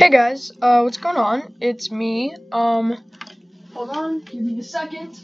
Hey guys, uh, what's going on? It's me. Um, hold on, give me a second.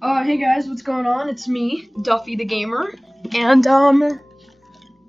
Uh, hey guys, what's going on? It's me, Duffy the Gamer, and um,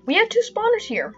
we have two spawners here.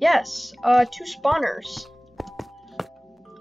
Yes, uh, two spawners.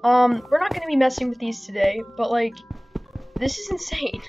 Um, we're not gonna be messing with these today, but like, this is insane.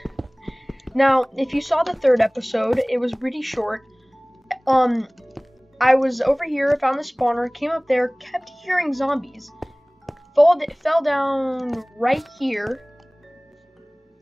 Now, if you saw the third episode, it was pretty short. Um, I was over here, found the spawner, came up there, kept hearing zombies. Fell down right here,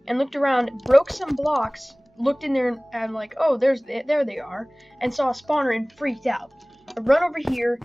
and looked around, broke some blocks, looked in there, and like, oh, there's there they are, and saw a spawner and freaked out. I run over here.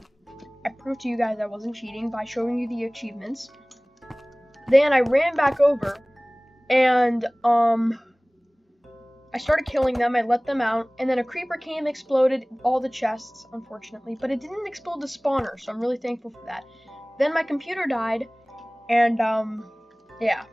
I proved to you guys I wasn't cheating by showing you the achievements. Then I ran back over, and um, I started killing them, I let them out, and then a creeper came, exploded all the chests, unfortunately, but it didn't explode the spawner, so I'm really thankful for that. Then my computer died, and, um, yeah.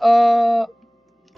Uh,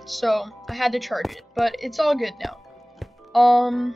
so, I had to charge it, but it's all good now. Um,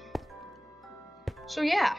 so yeah.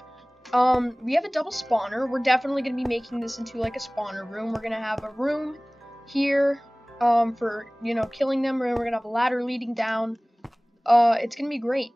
Um, we have a double spawner. We're definitely going to be making this into, like, a spawner room. We're going to have a room here, um, for, you know, killing them, and we're gonna have a ladder leading down. Uh, it's gonna be great.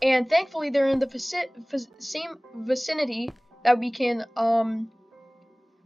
And thankfully, they're in the same vicinity that we can, um,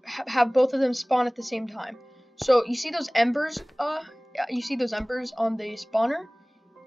ha have both of them spawn at the same time. So, you see those embers, uh, you see those embers on the spawner?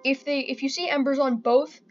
If they, if you see embers on both,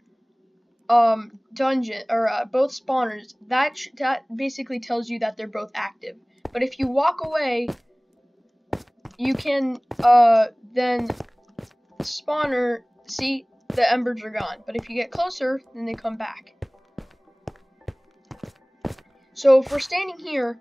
um, dungeon, or, uh, both spawners, that, that basically tells you that they're both active. But if you walk away you can uh, then spawner see the embers are gone. But if you get closer, then they come back. So if we're standing here,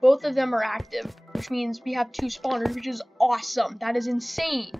both of them are active, which means we have two spawners, which is awesome. That is insane.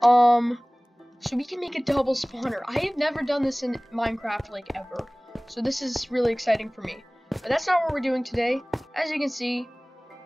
Um, so we can make a double spawner. I have never done this in Minecraft, like, ever. So this is really exciting for me. But that's not what we're doing today. As you can see,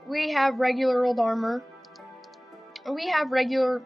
we have regular old armor we have regular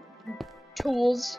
tools.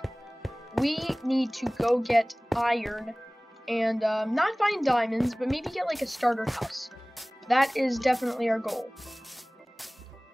We need to go get iron and um, not find diamonds, but maybe get like a starter house. That is definitely our goal.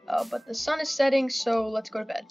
Uh, but the sun is setting, so let's go to bed.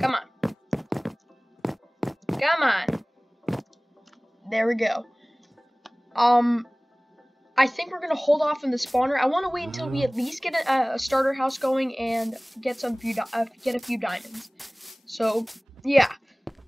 Come on. Come on. There we go. Um, I think we're gonna hold off on the spawner. I want to wait until we at least get a, a, starter house going and get some few uh, get a few diamonds. So yeah,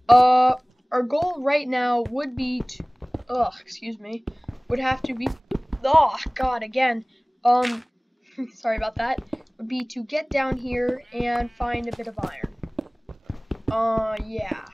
uh, our goal right now would be to, excuse me, would have to be, oh god, again, um, sorry about that, would be to get down here and find a bit of iron. Uh, yeah.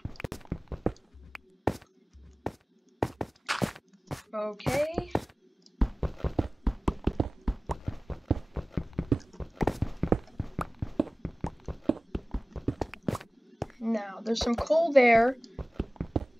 Okay. Now, there's some coal there.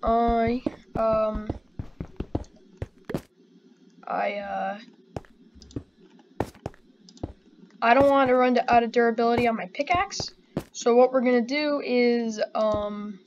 I, um, I, uh, I don't want to run out of durability on my pickaxe. So what we're going to do is, um,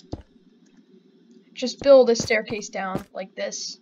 just build a staircase down like this.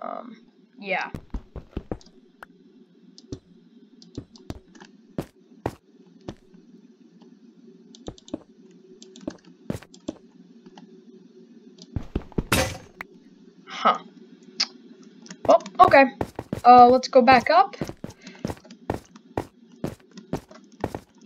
Um, yeah. Huh. Oh, okay. Uh, let's go back up.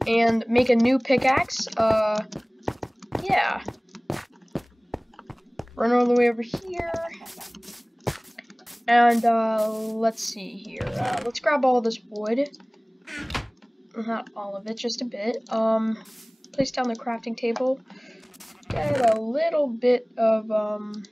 And make a new pickaxe. Uh, yeah. Run all the way over here. And, uh, let's see here. Uh, let's grab all this wood. Not all of it, just a bit. Um, place down the crafting table. Get a little bit of, um,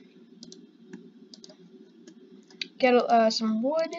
get uh, some wood.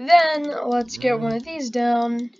Then let's get one of these down.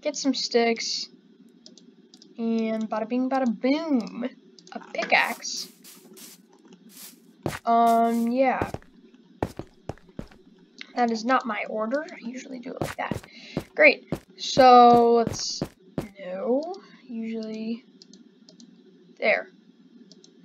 Get some sticks. And bada bing bada boom. A pickaxe. Um, yeah. That is not my order. I usually do it like that. Great. So, let's... No. Usually... There.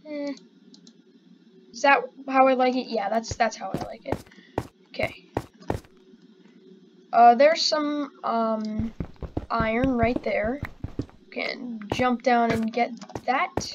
Eh. Is that how I like it? Yeah, that's that's how I like it. Uh, there's some um, iron right there. Can jump down and get that.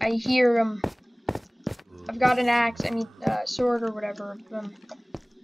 I hear um. I've got an axe. I mean, uh, sword or whatever. Um,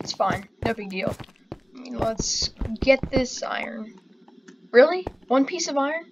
it's fine. No big deal. I mean, let's get this iron. Really? One piece of iron?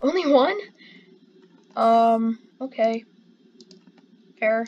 Only one? Um, okay. Fair.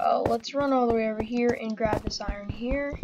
Uh, let's run all the way over here and grab this iron here.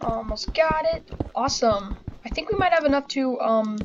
Almost got it. Awesome. I think we might have enough to, um,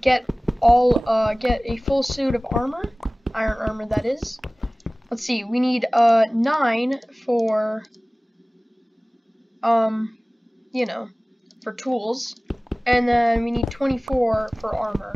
get all, uh, get a full suit of armor. Iron armor, that is. Let's see, we need, uh, nine for, um, you know, for tools. And then we need 24 for armor.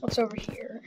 What's over here?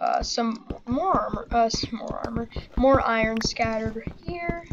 Uh, some more armor, uh, some more armor, more iron scattered here.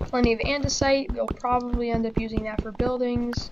Plenty of andesite. We'll probably end up using that for buildings.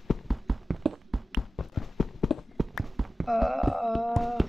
Uh,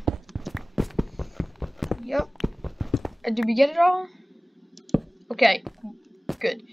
yep. Uh, did we get it all? Okay, good.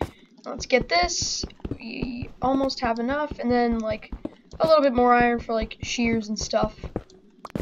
Let's get this. We almost have enough, and then like a little bit more iron for like shears and stuff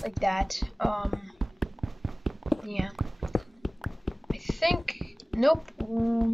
like that. Um, yeah. I think, nope,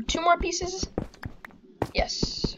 two more pieces? Yes.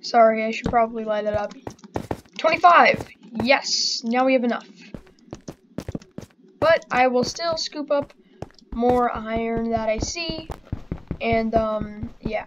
Sorry, I should probably light it up. 25! Yes, now we have enough. But I will still scoop up more iron that I see, and, um, yeah.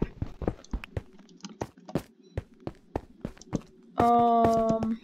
Um,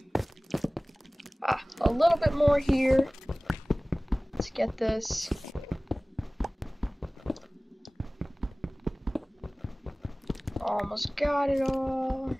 ah, a little bit more here. Let's get this. Almost got it all.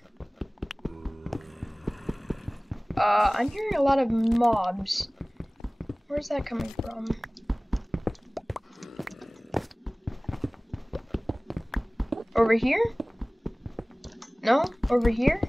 Uh, I'm hearing a lot of mobs. Where's that coming from? Over here? No? Over here?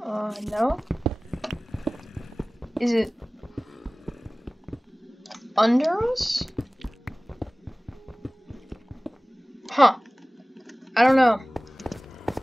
Uh, no? Is it under us? Huh. I don't know.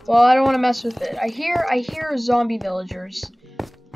Well, I don't want to mess with it. I hear I hear zombie villagers.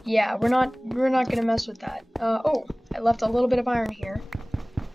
Yeah, we're not we're not gonna mess with that. Uh, oh, I left a little bit of iron here.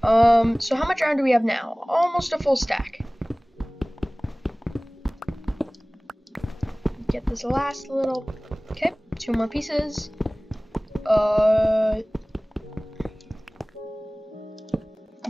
Um, so how much iron do we have now? Almost a full stack. Get this last little. Okay, two more pieces. Uh,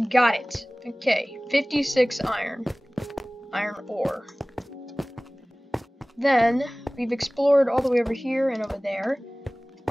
got it. Okay, 56 iron. Iron ore. Then, we've explored all the way over here and over there.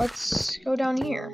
Let's go down here.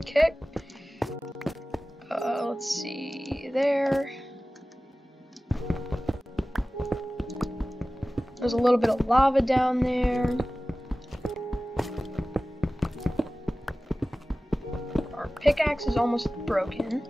Okay. Uh, let's see there. There's a little bit of lava down there. Pickaxe is almost broken.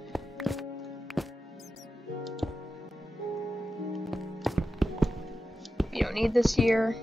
You don't need this here.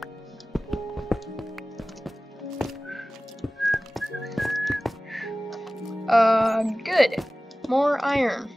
Uh, good. More iron.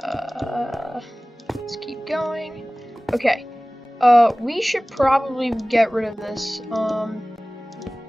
Uh, let's keep going. Okay. Uh, we should probably get rid of this. Um,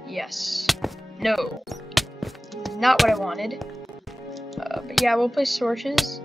yes. No. Not what I wanted. Uh, but yeah, we'll place torches.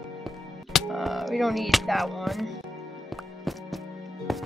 Uh, we don't need that one.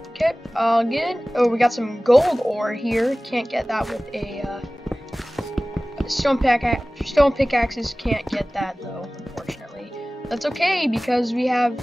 Okay, all good. Oh, we got some gold ore here. Can't get that with a, uh, stone pickaxe. Stone pickaxes can't get that, though, unfortunately. That's okay, because we have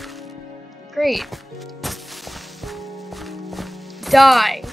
Great. Die.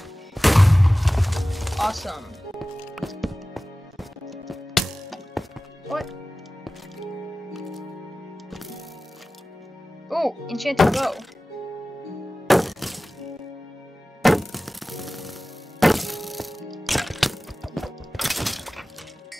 Awesome. What? Oh, enchanted bow.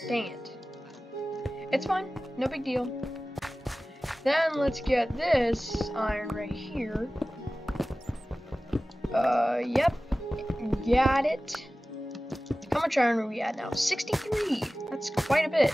Dang it. It's fine. No big deal. Then let's get this iron right here. Uh, yep. Got it. How much iron are we at now? 63! That's quite a bit.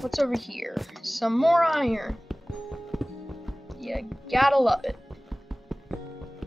What's over here? Some more iron. You gotta love it.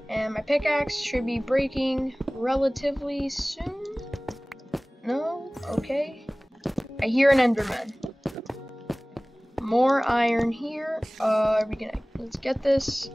And my pickaxe should be breaking relatively soon. No? Okay. I hear an enderman. More iron here. Uh, are we gonna, let's get this.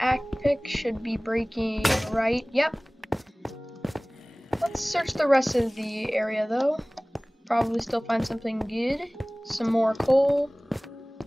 Act pick should be breaking right. Yep. Let's search the rest of the area though. Probably still find something good. Some more coal.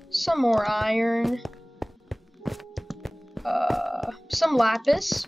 Some more iron. Uh, some lapis.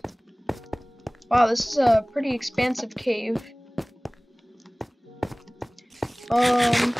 Wow, this is a pretty expansive cave. Um,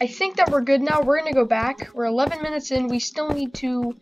I think that we're good now. We're gonna go back. We're 11 minutes in. We still need to,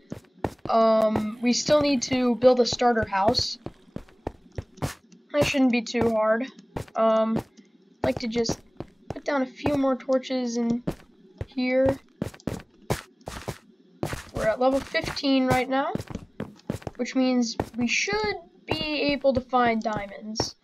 um, we still need to build a starter house. That shouldn't be too hard. Um, I'd like to just put down a few more torches in here. We're at level 15 right now, which means we should be able to find diamonds.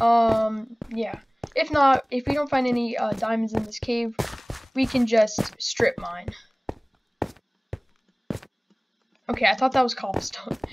Um, yeah. If not, if we don't find any uh, diamonds in this cave, we can just strip mine. Okay, I thought that was cobblestone.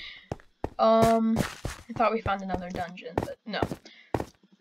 Um, I thought we found another dungeon, but no.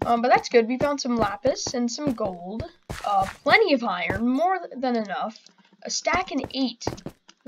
Um, but that's good. We found some lapis and some gold. Uh, plenty of iron, more than enough. A stack and eight.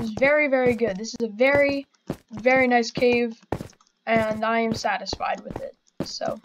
Is very, very good. This is a very, very nice cave, and I am satisfied with it. So,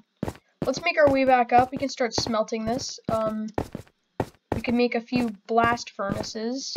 let's make our way back up. We can start smelting this. Um, we can make a few blast furnaces.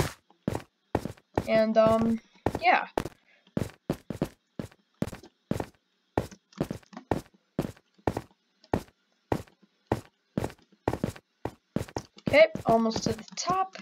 And, um, yeah. Okay, almost to the top.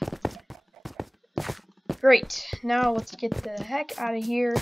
Great. Now let's get the heck out of here.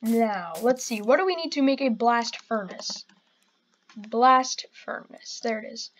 Now, let's see. What do we need to make a blast furnace? Blast furnace. There it is.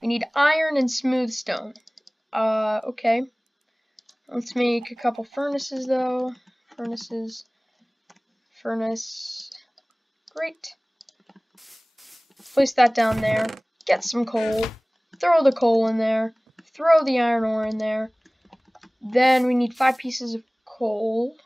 We need iron and smooth stone. Uh, okay. Let's make a couple furnaces, though. Furnaces. Furnace. Great. Place that down there. Get some coal throw the coal in there, throw the iron ore in there. Then we need five pieces of coal.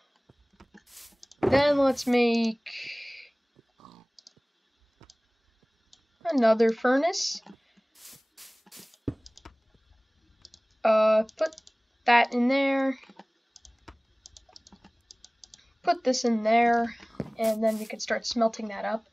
Then let's make another furnace. Uh, put that in there. Put this in there, and then we can start smelting that up.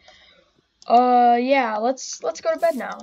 Uh, yeah, let's let's go to bed now.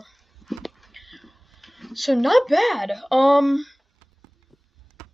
So not bad. Um,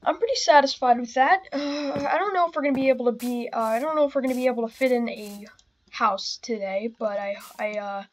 I'm pretty satisfied with that. Uh, I don't know if we're gonna be able to be. Uh, I don't know if we're gonna be able to fit in a house today, but I, I, uh,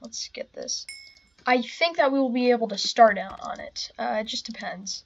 let's get this. I think that we will be able to start out on it. Uh, it just depends.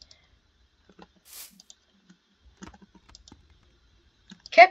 Okay,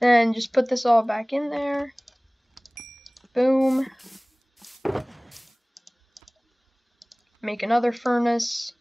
then just put this all back in there. Boom. Make another furnace.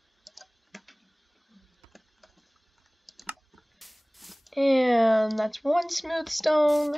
And that's one smooth stone.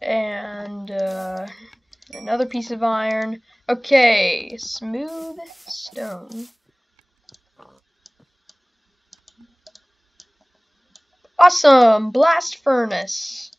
And uh, another piece of iron. Okay, smooth stone. Awesome! Blast furnace.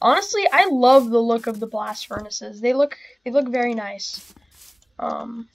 Honestly, I love the look of the blast furnaces. They look they look very nice. Um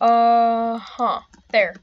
Uh huh. There.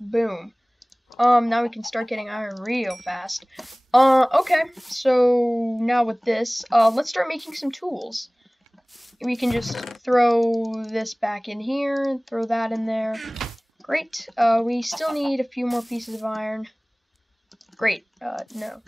Boom. Um, now we can start getting iron real fast. Uh, okay, so now with this, uh, let's start making some tools. We can just throw this back in here, throw that in there. Great. Uh, we still need a few more pieces of iron. Great. Uh, no.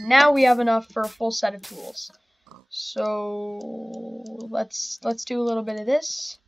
Now we have enough for a full set of tools. So let's let's do a little bit of this.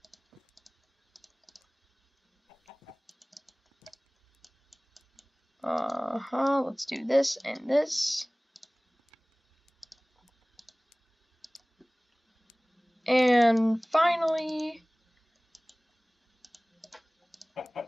Uh-huh, let's do this and this. And finally,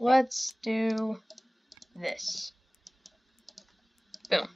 let's do this. Boom.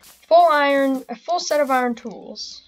Full iron, a full set of iron tools.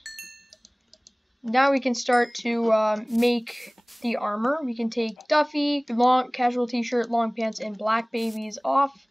Now we can start to uh, make the armor. We can take Duffy, long casual t-shirt, long pants, and black babies off.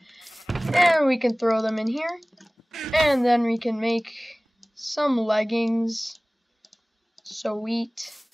And we can throw them in here. And then we can make some leggings. So sweet.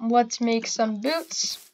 Let's make some boots.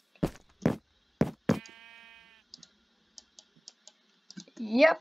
Yep.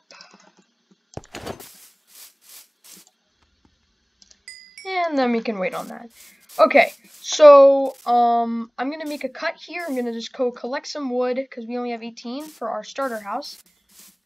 And then we can wait on that. Okay, so um, I'm going to make a cut here. I'm going to just go collect some wood because we only have 18 for our starter house.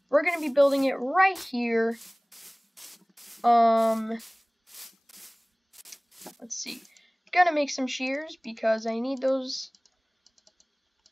We're going to be building it right here. Um, let's see. Gonna make some shears because I need those.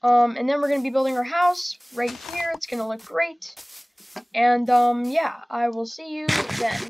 Um, and then we're to be building our house right here. It's to look great. And, um, yeah, I will see you then.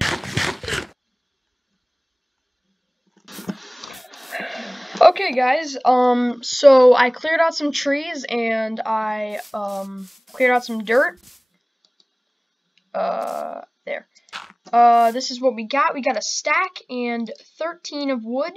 Okay, guys, um, so I cleared out some trees and I, um, cleared out some dirt. Uh. Uh, this is what we got. We got a stack and 13 of wood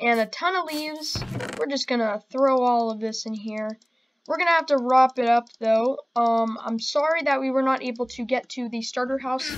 and a ton of leaves. We're just gonna throw all of this in here. We're gonna have to wrap it up, though. Um, I'm sorry that we were not able to get to the starter house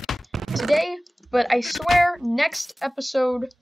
today, but I swear, next episode,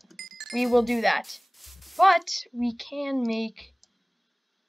we will do that. But we can make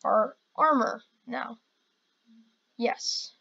our armor now. Yes.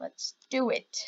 Let's do it.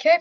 Okay.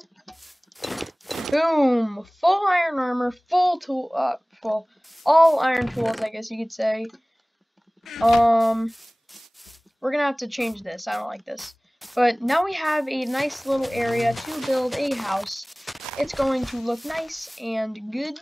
Boom. Full iron armor, full tool, uh, full, all iron tools, I guess you could say. Um, we're gonna have to change this. I don't like this. But now we have a nice little area to build a house it's going to look nice and good.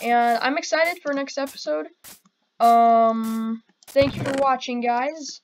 And I'm excited for next episode. Um, thank you for watching, guys.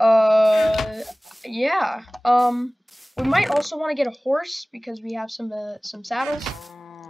Uh, yeah. Um, we might also want to get a horse because we have some uh, some saddles,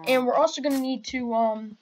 and we're also gonna need to um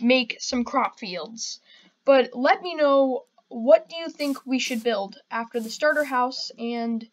make some crop fields. But let me know what do you think we should build after the starter house and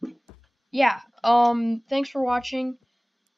yeah um thanks for watching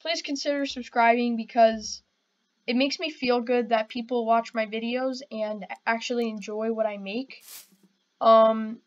please consider subscribing because it makes me feel good that people watch my videos and actually enjoy what I make. Um,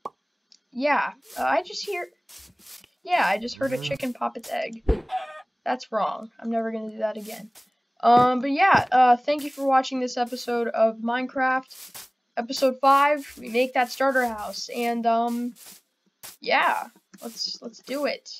yeah, I just hear, yeah, I just heard a chicken pop its egg. That's wrong. I'm never going to do that again. Um, but yeah, uh, thank you for watching this episode of Minecraft, episode 5. We make that starter house, and, um, yeah, let's, let's do it.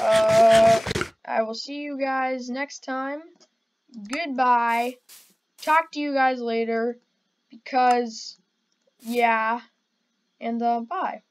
Uh... I will see you guys next time. Goodbye. Talk to you guys later because, yeah, and uh, bye.